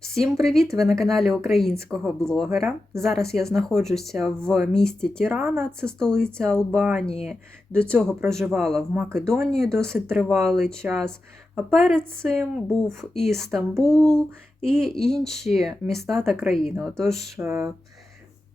Всім привіт! Ви на каналі українського блогера. Зараз я знаходжуся в місті Тірана, це столиця Албанії. До цього проживала в Македонії досить тривалий час. А перед цим був і Стамбул, і інші міста та країни. Отож, е,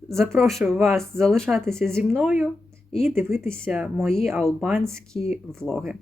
запрошую вас залишатися зі мною і дивитися мої албанські влоги.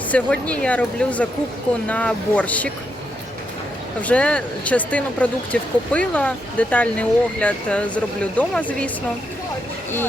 Сьогодні я роблю закупку на борщик. Вже частину продуктів купила, детальний огляд е, зроблю вдома, звісно.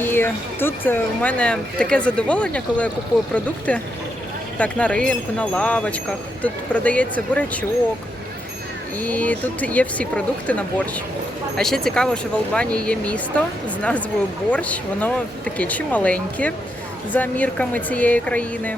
І тут е, в мене таке задоволення, коли я купую продукти так на ринку, на лавочках. Тут продається бурячок. І тут є всі продукти на борщ. А ще цікаво, що в Албанії є місто з назвою Борщ. Воно таке чималеньке за мірками цієї країни.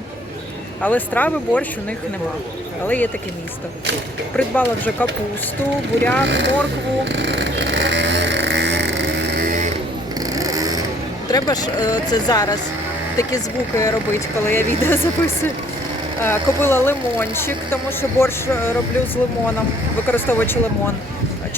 Але страви борщ у них нема. Але є таке місто. Придбала вже капусту, буряк, моркву. Треба ж е, це зараз такі звуки робити, коли я відео записую. Е, Купила лимончик, тому що борщ е, роблю з лимоном, використовуючи лимон.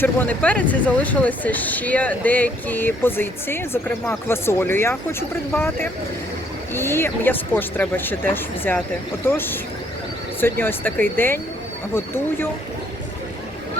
Червоний перець і залишилися ще деякі позиції, зокрема квасолю я хочу придбати. І м'яско ж треба ще теж взяти. Отож, сьогодні ось такий день, готую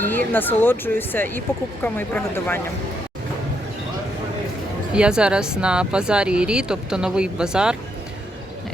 і насолоджуюся і покупками, і приготуванням. Я зараз на базарі Ірі, тобто новий базар.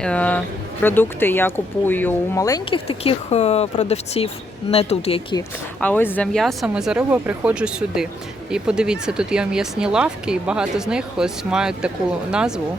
Е, Продукти я купую у маленьких таких е, продавців, не тут які. А ось за м'ясом і за рибою приходжу сюди. І подивіться, тут є м'ясні лавки, і багато з них ось мають таку назву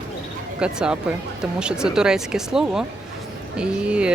кацапи, тому що це турецьке слово. І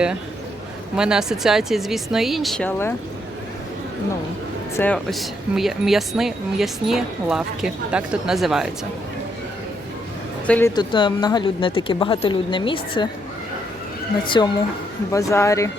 в мене асоціації, звісно, інші, але ну, це ось м'я- м'ясні, м'ясні лавки, так тут називаються. Взагалі тут е, многолюдне таке багатолюдне місце на цьому базарі.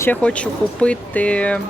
Ще хочу купити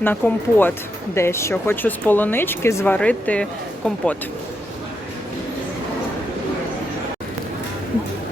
на компот дещо. Хочу з полунички зварити компот.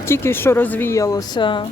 Тільки що розвіялася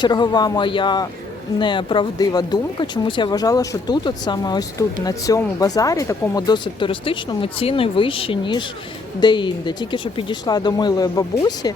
чергова моя неправдива думка. Чомусь я вважала, що тут, от саме ось тут, на цьому базарі, такому досить туристичному, ціни вищі, ніж де-інде. Тільки що підійшла до милої бабусі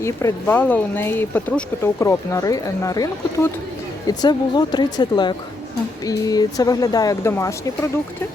і придбала у неї петрушку та укроп на, ри- на ринку тут. І це було 30 лек. І це виглядає як домашні продукти.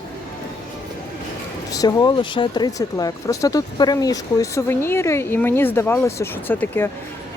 Всього лише 30 лек. Просто тут в переміжку і сувеніри, і мені здавалося, що це таке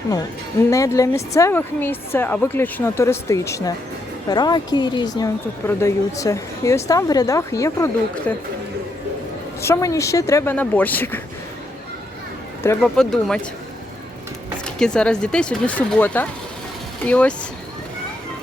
ну, не для місцевих місце, а виключно туристичне. Раки різні тут продаються. І ось там в рядах є продукти. Що мені ще треба на борщик? Треба подумати. Скільки зараз дітей? Сьогодні субота. І ось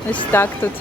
ось так тут.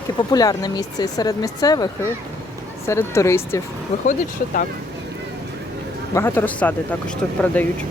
Таке популярне місце і серед місцевих, і серед туристів. Виходить, що так. Багато розсади також тут продають.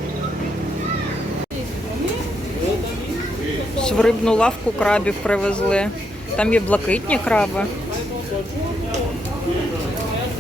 В рибну лавку крабів привезли. Там є блакитні краби.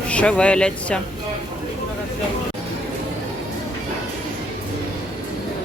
Шевеляться.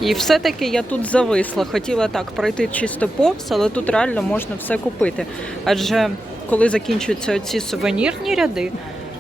І все-таки я тут зависла. Хотіла так пройти чисто повз, але тут реально можна все купити. Адже коли закінчуються ці сувенірні ряди,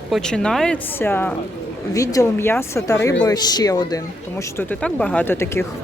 починається відділ м'яса та риби ще один. Тому що тут і так багато таких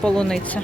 полуниця.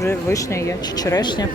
Вже вишня є чи черешня.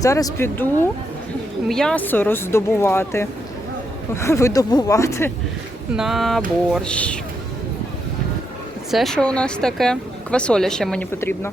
Зараз піду м'ясо роздобувати, видобувати на борщ. Це що у нас таке? Квасоля ще мені потрібно.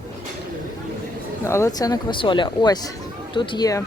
Але це не квасоля. Ось тут є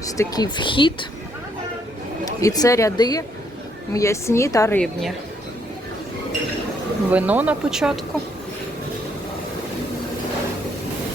ось такий вхід. І це ряди м'ясні та рибні. Вино на початку.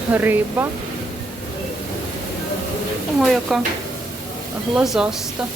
Риба. О, яка глазаста.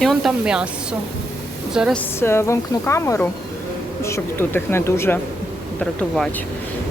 І он там м'ясо. Зараз е, вимкну камеру, щоб тут їх не дуже дратувати.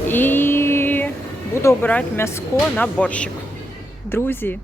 І буду обирати м'яско на борщик. Друзі,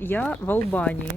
я в Албанії.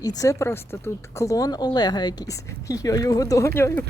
І це просто тут клон Олега якийсь. Я його доганяю.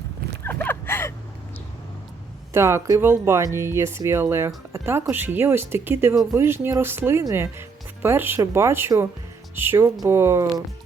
Так, і в Албанії є свій Олег. А також є ось такі дивовижні рослини. Вперше бачу, щоб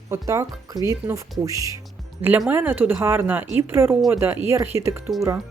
отак квітнув кущ. Для мене тут гарна і природа, і архітектура.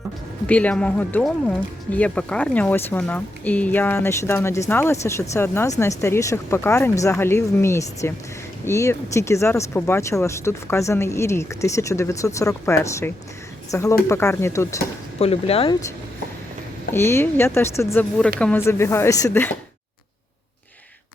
Біля мого дому є пекарня, ось вона. І я нещодавно дізналася, що це одна з найстаріших пекарень взагалі в місті. І тільки зараз побачила, що тут вказаний і рік 1941. Загалом пекарні тут полюбляють. І я теж тут за буриками забігаю сюди.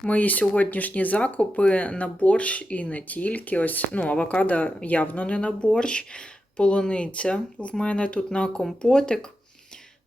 Мої сьогоднішні закупи на борщ і не тільки. Ось, ну, авокадо явно не на борщ, полуниця в мене тут на компотик.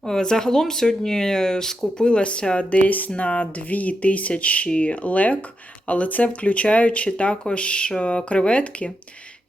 Е, Загалом сьогодні скупилася десь на 2000 лек, але це включаючи також е, креветки,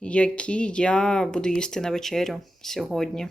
які я буду їсти на вечерю сьогодні.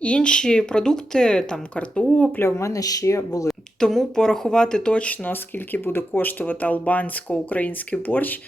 Інші продукти, там картопля, в мене ще були. Тому порахувати точно, скільки буде коштувати албансько-український борщ,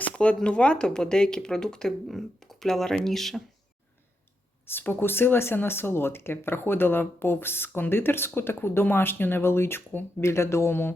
складнувато, бо деякі продукти купляла раніше. Спокусилася на солодке. Проходила повз кондитерську таку домашню невеличку біля дому.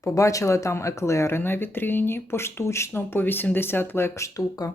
Побачила там еклери на вітріні поштучно, по 80 лек штука.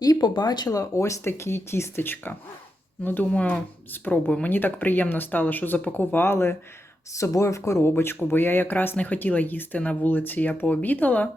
І побачила ось такі тістечка. Ну, думаю, спробую. Мені так приємно стало, що запакували з собою в коробочку, бо я якраз не хотіла їсти на вулиці. Я пообідала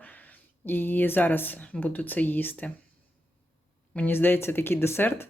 і зараз буду це їсти. Мені здається, такий десерт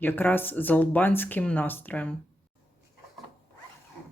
якраз з албанським настроєм.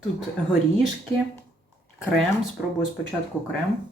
Тут горішки, крем. Спробую спочатку крем.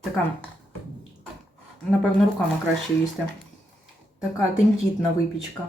Така, напевно, руками краще їсти. Така тендітна випічка.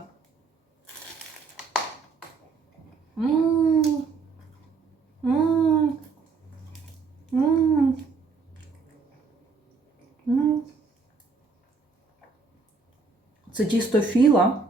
Це тісто філа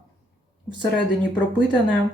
всередині пропитане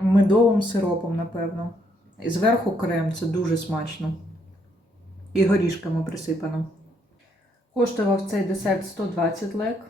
медовим сиропом, напевно. І зверху крем, це дуже смачно. І горішками присипано. Коштував цей десерт 120 лек.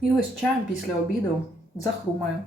І ось чаєм після обіду захрумаю.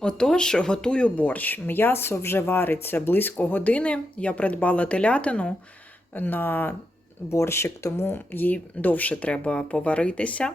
Отож, готую борщ. М'ясо вже вариться близько години. Я придбала телятину на борщик, тому їй довше треба поваритися.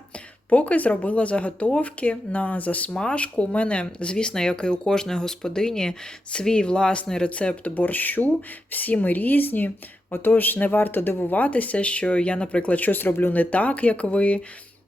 Поки зробила заготовки на засмажку. У мене, звісно, як і у кожної господині, свій власний рецепт борщу. Всі ми різні. Отож, не варто дивуватися, що я, наприклад, щось роблю не так, як ви.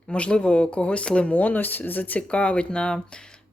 Можливо, когось лимонось зацікавить на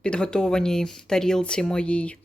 підготованій тарілці моїй.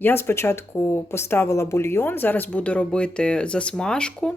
Я спочатку поставила бульйон, зараз буду робити засмажку.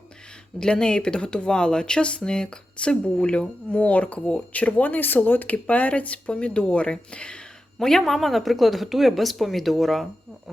Для неї підготувала часник, цибулю, моркву, червоний солодкий перець, помідори. Моя мама, наприклад, готує без помідора е,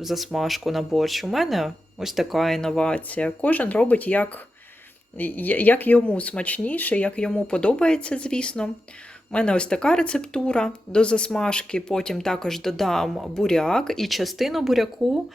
засмажку на борщ. У мене ось така інновація. Кожен робить як, як йому смачніше, як йому подобається, звісно. У мене ось така рецептура до засмажки, потім також додам буряк і частину буряку,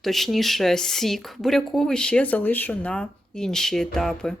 точніше, сік буряковий ще залишу на інші етапи.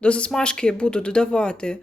До засмажки буду додавати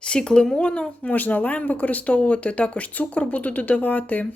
сік лимону, можна лайм використовувати, також цукор буду додавати.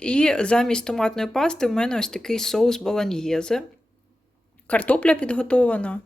І замість томатної пасти в мене ось такий соус баланьєзе. Картопля підготована,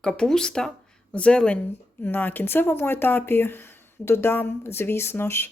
капуста, зелень на кінцевому етапі додам, звісно ж.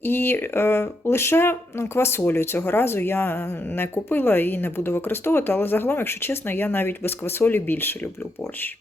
І е, лише ну, квасолю цього разу я не купила і не буду використовувати, але загалом, якщо чесно, я навіть без квасолі більше люблю борщ.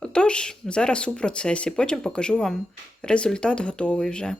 Отож, зараз у процесі, потім покажу вам результат готовий вже.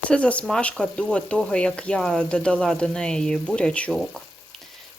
Це засмажка до того, як я додала до неї бурячок.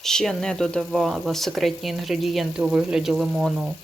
Ще не додавала секретні інгредієнти у вигляді лимону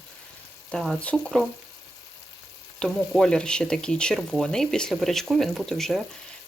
та цукру. Тому колір ще такий червоний. Після бурячку він буде вже,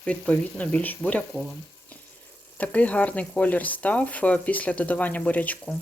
відповідно, більш буряковим. Такий гарний колір став е, після додавання бурячку.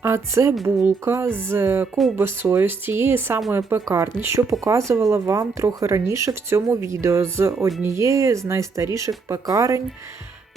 А це булка з ковбасою з тієї самої пекарні, що показувала вам трохи раніше в цьому відео з однієї з найстаріших пекарень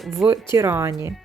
в Тірані.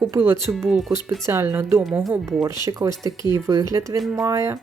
Купила цю булку спеціально до мого борщика. Ось такий вигляд він має.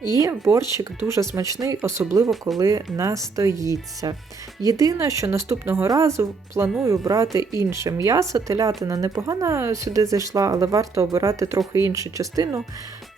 І борщик дуже смачний, особливо коли настоїться. Єдине, що наступного разу планую брати інше м'ясо. Телятина непогано сюди зайшла, але варто обирати трохи іншу частину.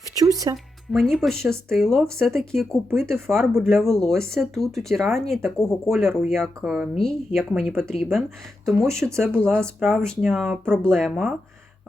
Вчуся. Мені пощастило все-таки купити фарбу для волосся тут у Тірані такого кольору, як е, мій, як мені потрібен, тому що це була справжня проблема.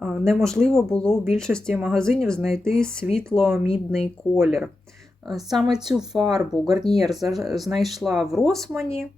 Е, Неможливо було в більшості магазинів знайти світло-мідний колір. Е, Саме цю фарбу Гарнієр знайшла в Росмані.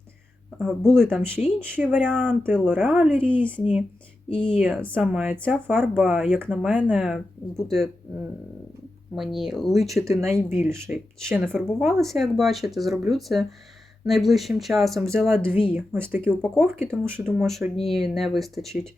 Були там ще інші варіанти, лореалі різні. І саме ця фарба, як на мене, буде мені личити найбільше. Ще не фарбувалася, як бачите, зроблю це найближчим часом. Взяла дві ось такі упаковки, тому що думаю, що однієї не вистачить.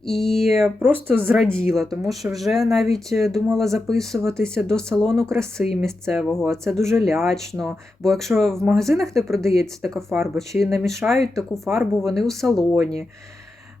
І просто зраділа, тому що вже навіть е, думала записуватися до салону краси місцевого. Це дуже лячно. Бо якщо в магазинах не продається така фарба, чи намішають таку фарбу вони у салоні.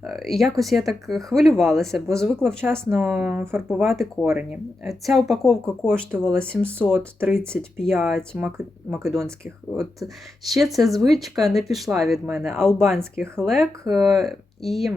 Е, Якось я так хвилювалася, бо звикла вчасно фарбувати корені. Ця упаковка коштувала 735 мак- македонських. От ще ця звичка не пішла від мене. Албанських лек. е, І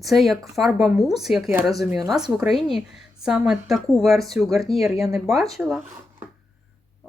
це як фарба мус, як я розумію. У нас в Україні саме таку версію гарнієр я не бачила.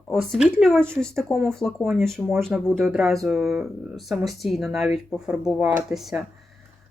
Освітлювач ось в такому флаконі, що можна буде одразу самостійно навіть пофарбуватися.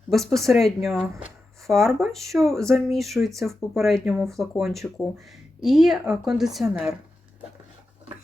Безпосередньо фарба, що замішується в попередньому флакончику, і е, кондиціонер.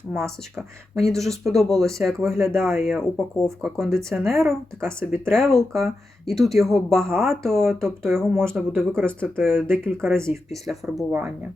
Масочка. Мені дуже сподобалося, як виглядає упаковка кондиціонеру, така собі тревелка. І тут його багато, тобто його можна буде використати декілька разів після фарбування.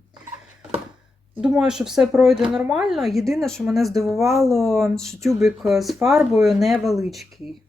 Думаю, що все пройде нормально. Єдине, що мене здивувало, що тюбик з фарбою невеличкий.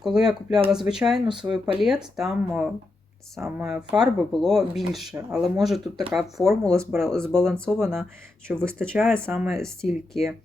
Коли я купляла звичайну свою палет, там е, саме фарби було більше. Але може тут така формула збалансована, що вистачає саме стільки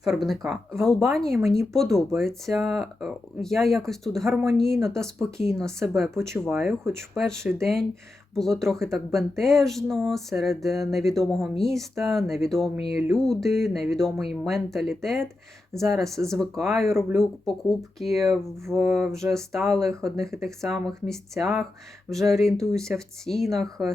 фарбника. В Албанії мені подобається. Е, Я якось тут гармонійно та спокійно себе почуваю, хоч в перший день було трохи так бентежно серед невідомого міста, невідомі люди, невідомий менталітет. Зараз звикаю, роблю покупки в вже сталих одних і тих самих місцях, вже орієнтуюся в цінах, е,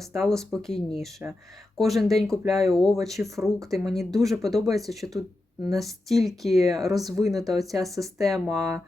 стало спокійніше. Кожен день купляю овочі, фрукти. Мені дуже подобається, що тут настільки розвинута оця система е,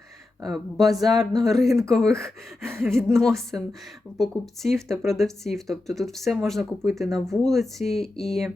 базарно-ринкових відносин покупців та продавців. Тобто тут все можна купити на вулиці. І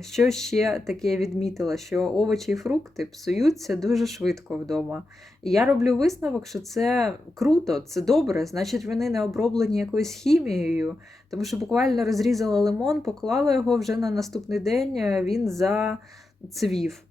що ще таке відмітила, що овочі і фрукти псуються дуже швидко вдома. І я роблю висновок, що це круто, це добре, значить, вони не оброблені якоюсь хімією. Тому що буквально розрізала лимон, поклала його вже на наступний день, е, він зацвів.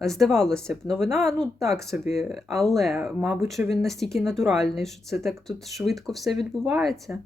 Здавалося б, новина, ну так собі, але, мабуть, що він настільки натуральний, що це так тут швидко все відбувається.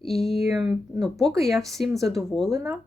І ну, поки я всім задоволена.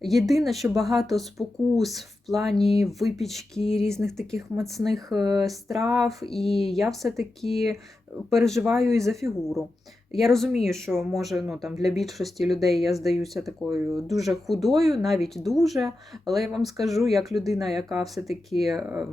Єдине, що багато спокус в плані випічки, різних таких мацних е, страв, і я все-таки переживаю і за фігуру. Я розумію, що може ну, там, для більшості людей я здаюся такою дуже худою, навіть дуже, але я вам скажу, як людина, яка все-таки е,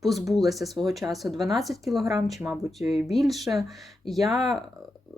позбулася свого часу 12 кілограм, чи, мабуть, більше, я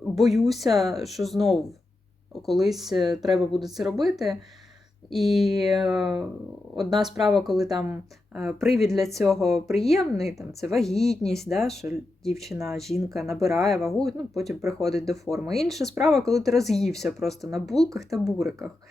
боюся, що знову колись е, треба буде це робити. І е, одна справа, коли там е, привід для цього приємний, там це вагітність, да, що дівчина, жінка набирає вагу, ну, потім приходить до форми. Інша справа, коли ти роз'ївся просто на булках та буриках.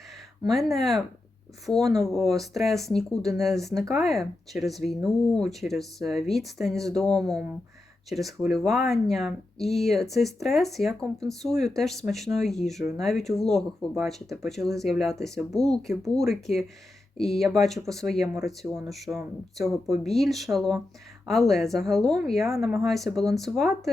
У мене фоново стрес нікуди не зникає через війну, через е, відстань з домом, через хвилювання. І цей стрес я компенсую теж смачною їжею. Навіть у влогах ви бачите, почали з'являтися булки, бурики. І я бачу по своєму раціону, що цього побільшало. Але загалом я намагаюся балансувати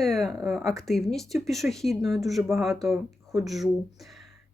е, активністю пішохідною, дуже багато ходжу.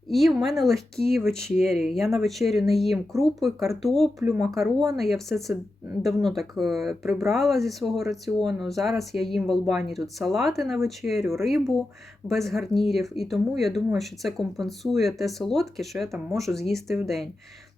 І в мене легкі вечері. Я на вечері не їм крупи, картоплю, макарони. Я все це давно так е, прибрала зі свого раціону. Зараз я їм в Албанії тут салати на вечерю, рибу без гарнірів. І тому я думаю, що це компенсує те солодке, що я там можу з'їсти в день.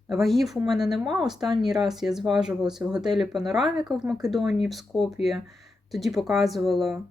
Вагів у мене нема. Останній раз я зважувалася в готелі Панораміка в Македонії в Скоп'ї. Тоді показувала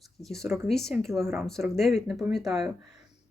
скільки 48 кг, 49, не пам'ятаю.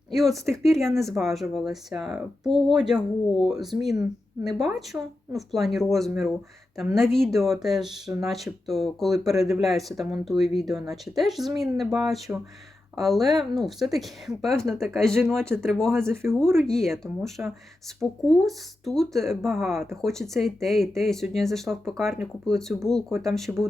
І от з тих пір я не зважувалася. По одягу змін не бачу, ну, в плані розміру. Там на відео теж, начебто, коли передивляюся та монтую відео, наче теж змін не бачу. Але ну, все-таки певна така жіноча тривога за фігуру є, тому що спокус тут багато. Хочеться і те, і те. Сьогодні я зайшла в пекарню, купила цю булку, там ще був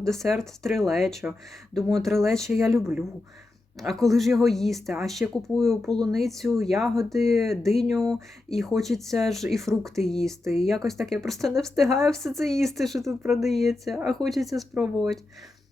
десерт трилечо. Думаю, трилечо я люблю. А коли ж його їсти? А ще купую полуницю, ягоди, диню, і хочеться ж і фрукти їсти. І якось так я просто не встигаю все це їсти, що тут продається, а хочеться спробувати.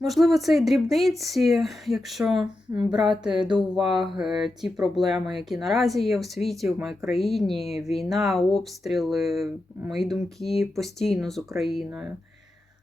Можливо, це і дрібниці, якщо брати до уваги ті проблеми, які наразі є в світі, в моїй країні, війна, обстріли, мої думки постійно з Україною.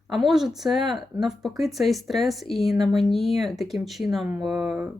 А може, це навпаки цей стрес і на мені таким чином е,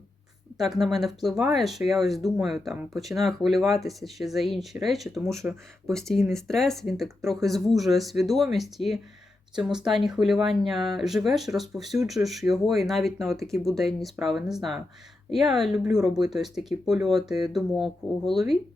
так на мене впливає, що я ось думаю, там починаю хвилюватися ще за інші речі, тому що постійний стрес він так трохи звужує свідомість і в цьому стані хвилювання живеш, розповсюджуєш його і навіть на такі буденні справи. Не знаю. Я люблю робити ось такі польоти думок у голові,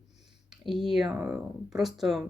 і е, просто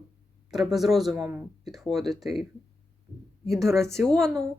треба з розумом підходити і до раціону,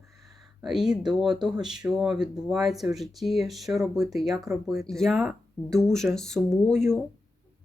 і до того, що відбувається в житті, що робити, як робити. Я дуже сумую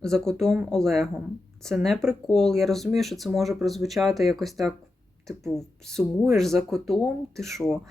за котом Олегом. Це не прикол. Я розумію, що це може прозвучати якось так, типу, сумуєш за котом, ти що?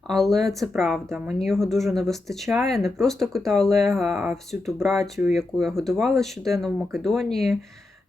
Але це правда. Мені його дуже не вистачає. Не просто кота Олега, а всю ту братю, яку я годувала щоденно в Македонії.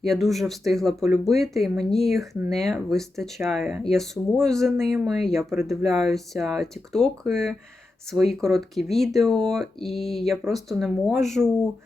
Я дуже встигла полюбити, і мені їх не вистачає. Я сумую за ними, я передивляюся тіктоки, свої короткі відео, і я просто не можу.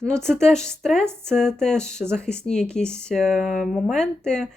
Ну, це теж стрес, це теж захисні якісь е, моменти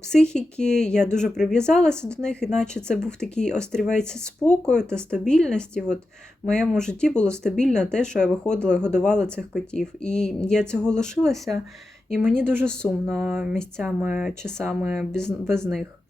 психіки. Я дуже прив'язалася до них, іначе це був такий острівець спокою та стабільності. От в моєму житті було стабільно те, що я виходила і годувала цих котів. І я цього лишилася, і мені дуже сумно місцями, часами без, без них.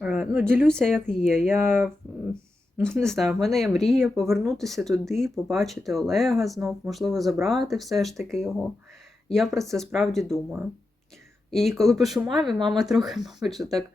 Е, Ну, ділюся, як є. Я ну, не знаю, в мене є мрія повернутися туди, побачити Олега знов, можливо, забрати все ж таки його. Я про це справді думаю. І коли пишу мамі, мама трохи, мабуть, що так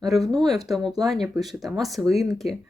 ревнує в тому плані, пише там, а свинки.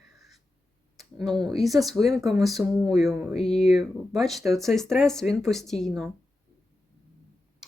Ну, і за свинками сумую. І бачите, оцей стрес він постійно.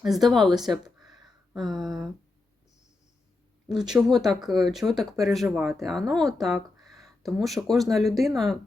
Здавалося б, е, ну, чого так, чого так переживати? А ну так. Тому що кожна людина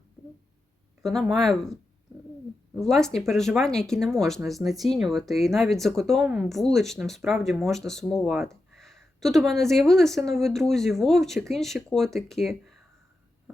вона має власні переживання, які не можна знецінювати. І навіть за котом вуличним справді можна сумувати. Тут у мене з'явилися нові друзі, вовчик, інші котики.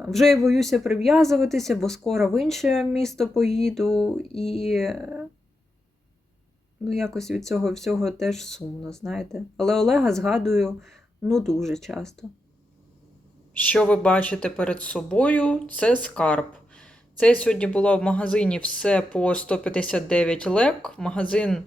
Вже я боюся прив'язуватися, бо скоро в інше місто поїду, і ну, якось від цього всього теж сумно, знаєте. Але Олега згадую ну дуже часто. Що ви бачите перед собою? Це скарб. Це сьогодні була в магазині все по 159 лек. Магазин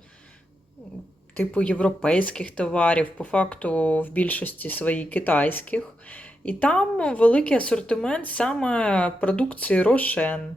типу європейських товарів, по факту в більшості своїй китайських. І там великий асортимент саме продукції Рошен.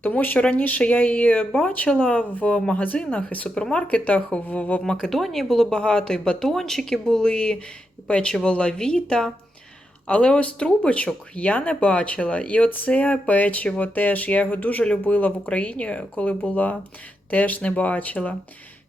Тому що раніше я її бачила в магазинах і супермаркетах. В Македонії було багато, і батончики були, і печиво лавіта. Але ось трубочок я не бачила. І оце печиво теж. Я його дуже любила в Україні, коли була, теж не бачила.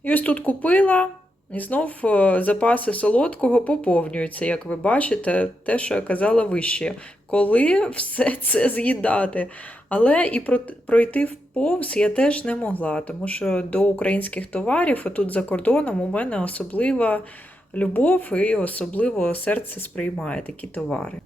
І ось тут купила, і знов е, запаси солодкого поповнюються, як ви бачите, те, що я казала вище. Коли все це з'їдати. Але і пройти в повз я теж не могла, тому що до українських товарів, отут за кордоном, у мене особлива любов і особливо серце сприймає такі товари.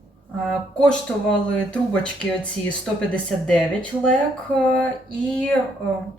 Коштували трубочки оці 159 лек, е, і е,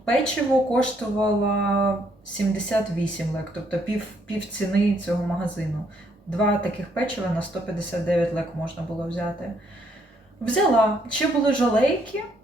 печиво коштувало 78 лек, тобто пів, пів ціни цього магазину. Два таких печива на 159 лек можна було взяти. Взяла. Ще були жалейки, Е,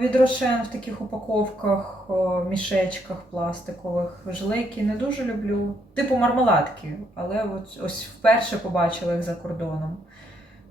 Від Рошен в таких упаковках, мішечках пластикових. Желейки не дуже люблю. Типу мармеладки, але от ось вперше побачила їх за кордоном.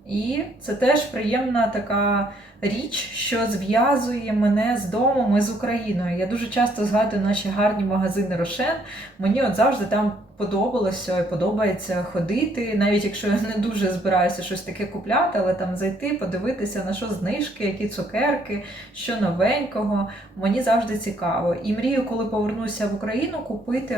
І це теж приємна така річ, що зв'язує мене з домом і з Україною. Я дуже часто згадую наші гарні магазини Рошен. Мені от завжди там подобалося і подобається ходити, навіть якщо я не дуже збираюся щось таке купляти, але там зайти, подивитися на що знижки, які цукерки, що новенького. Мені завжди цікаво. І мрію, коли повернуся в Україну, купити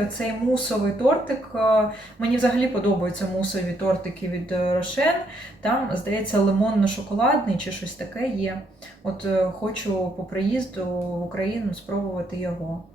оцей мусовий тортик. Е, Мені взагалі подобаються мусові тортики від е, Рошен. Там, здається, лимонно-шоколадний чи щось таке є. От е, хочу по приїзду в Україну спробувати його.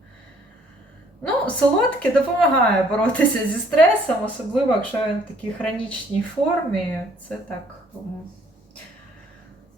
Ну, солодке допомагає боротися зі стресом, особливо якщо він в такій хронічній формі. Це так.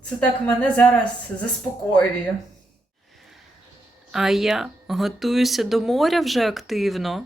Це так мене зараз заспокоює. А я готуюся до моря вже активно,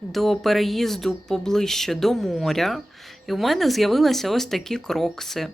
до переїзду поближче до моря. І в мене з'явилися ось такі крокси.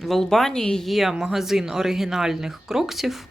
В Албанії є магазин оригінальних кроксів.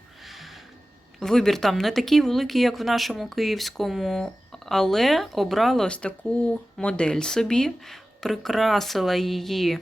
Вибір там не такий великий, як в нашому київському, але обрала ось таку модель собі, прикрасила її,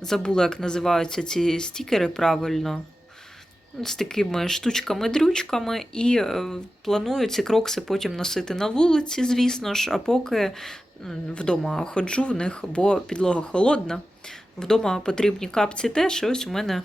забула, як називаються ці стікери правильно. З такими штучками-дрючками, і е, планую ці крокси потім носити на вулиці, звісно ж, а поки вдома ходжу в них, бо підлога холодна. Вдома потрібні капці теж, і ось у мене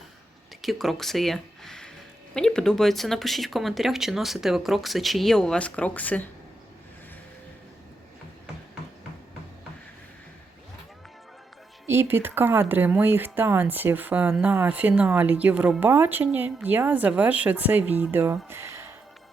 такі крокси є. Мені подобається. Напишіть в коментарях, чи носите ви крокси, чи є у вас крокси. І під кадри моїх танців е, на фіналі Євробачення я завершую це відео.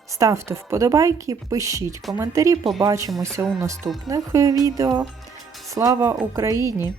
Ставте вподобайки, пишіть коментарі, побачимося у наступних е, відео. Слава Україні!